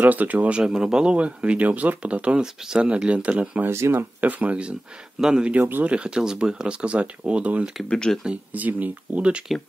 Здравствуйте, уважаемые рыболовы! Видеообзор подготовлен специально для интернет-магазина F-Magazine. В данном видеообзоре хотелось бы рассказать о довольно-таки бюджетной зимней удочке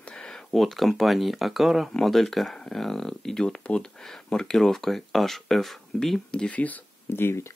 от компании Akara. Моделька э, идет под маркировкой HFB-9.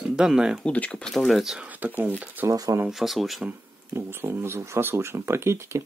Данная удочка поставляется в таком вот целлофановом фасовочном, ну, условно назову фасовочном пакетике.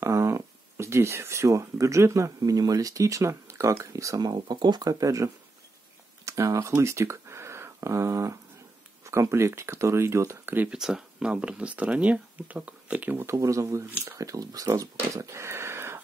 А, здесь все бюджетно, минималистично как и сама упаковка, опять же. А, хлыстик а, в комплекте, который идет, крепится на обратной стороне. Вот так, таким вот образом выглядит. Хотелось бы сразу показать.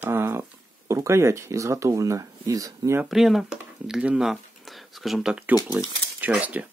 А, рукоять изготовлена из неопрена. Длина, скажем так, теплой части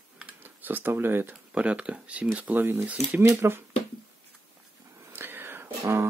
составляет порядка 7,5 сантиметров.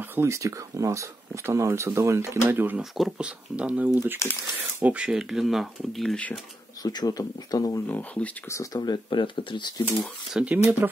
Хлыстик у нас устанавливается довольно-таки надежно в корпус данной удочки. Общая длина удилища с учетом установленного хлыстика составляет порядка 32 сантиметров.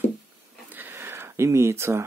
Имеется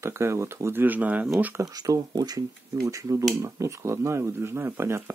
такая вот выдвижная ножка, что очень и очень удобно. Ну, складная, выдвижная, понятно.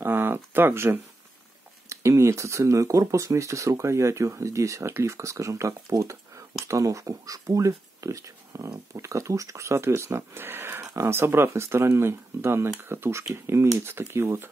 А, также имеется цельной корпус вместе с рукоятью. Здесь отливка, скажем так, под установку шпули, то есть а, под катушечку, соответственно. А, с обратной стороны данной катушки имеются такие вот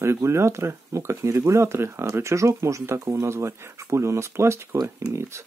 регуляторы, ну как не регуляторы, а рычажок, можно так его назвать. Шпуля у нас пластиковая, имеется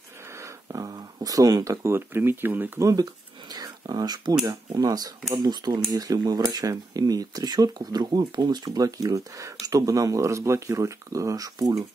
а, условно такой вот примитивный кнобик. Шпуля у нас в одну сторону, если мы вращаем, имеет трещотку, в другую полностью блокирует. Чтобы нам разблокировать э, шпулю,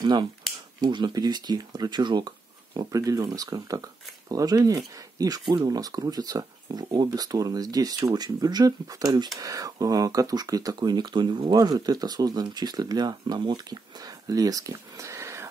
нам нужно перевести рычажок в определенное, скажем так, положение, и шпуля у нас крутится в обе стороны. Здесь все очень бюджетно, повторюсь, а, катушкой такой никто не вываживает, это создано чисто для намотки лески.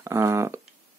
А,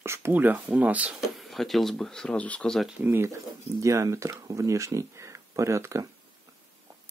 шпуля у нас, хотелось бы сразу сказать, имеет диаметр внешний порядка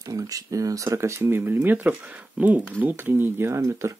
47 э, миллиметров, ну, внутренний диаметр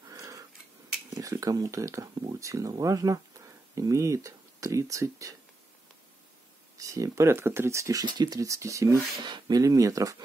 если кому-то это будет сильно важно, имеет 37, порядка 36-37 миллиметров.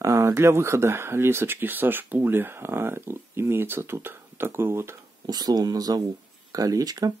А, для выхода лесочки со шпули а, имеется тут такой вот, условно назову, колечко.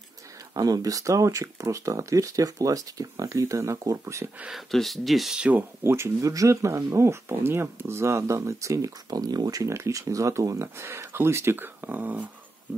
Оно без ставочек, просто отверстие в пластике, отлитое на корпусе. То есть здесь все очень бюджетно, но вполне за данный ценник вполне очень отлично изготовлено. Хлыстик а,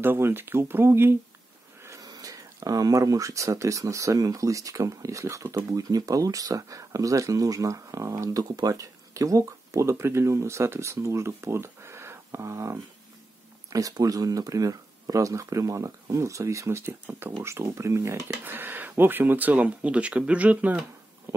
довольно-таки упругий. А, мормышить, соответственно, с самим хлыстиком, если кто-то будет, не получится. Обязательно нужно а, докупать кивок под определенную, соответственно, нужду под а, использование, например, разных приманок, ну, в зависимости от того, что вы применяете. В общем и целом, удочка бюджетная,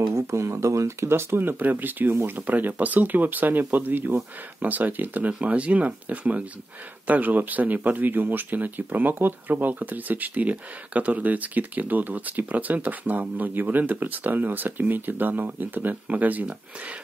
выполнена довольно-таки достойно. Приобрести ее можно, пройдя по ссылке в описании под видео на сайте интернет-магазина F-Magazine. Также в описании под видео можете найти промокод рыбалка34, который дает скидки до 20% на многие бренды, представленные в ассортименте данного интернет-магазина.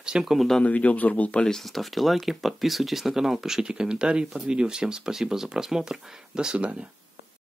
Всем, кому данный видеообзор был полезен, ставьте лайки, подписывайтесь на канал, пишите комментарии под видео. Всем спасибо за просмотр. До свидания.